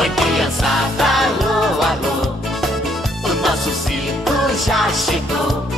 Oi, criançada, alô, alô. O nosso circo já chegou.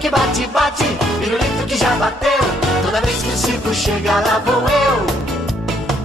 Que bate, bate, pirulito que já bateu. Toda vez que o circo chega, lá vou eu.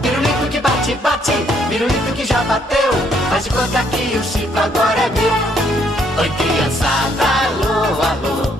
Pirulito que bate, bate, pirulito que já bateu. Faz de conta que o circo agora é meu. Oi, criançada, alô, alô.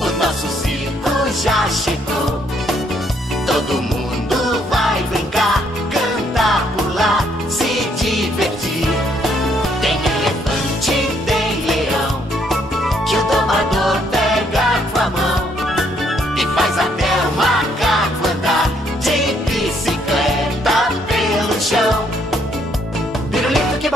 O nosso circo já chegou. Todo mundo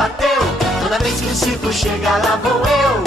bateu. Toda vez que o circo chega, lá vou eu.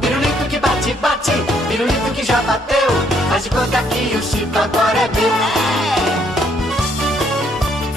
Pirulito que bate, bate, pirulito que já bateu. Faz de conta que o circo agora é meu.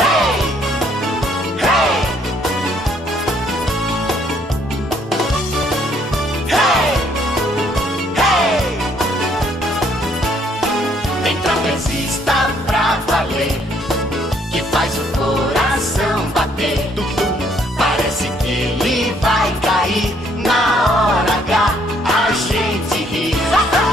Hey! Hey! Hey! Hey! Tem trapezista pra valer,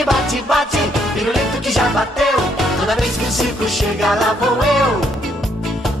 que bate, bate, pirulito que já bateu. Toda vez que o circo chega, lá vou eu.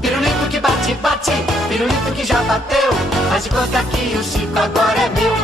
Pirulito que bate, bate, pirulito que já bateu. Faz de conta que o circo agora é meu.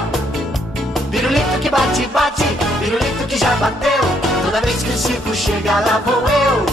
Pirulito que bate, bate, pirulito que já bateu. Toda vez que o circo chega, lá vou eu.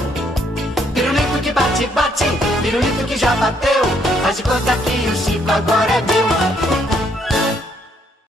Pirulito que bate, bate, pirulito que já bateu. Faz de conta que o circo agora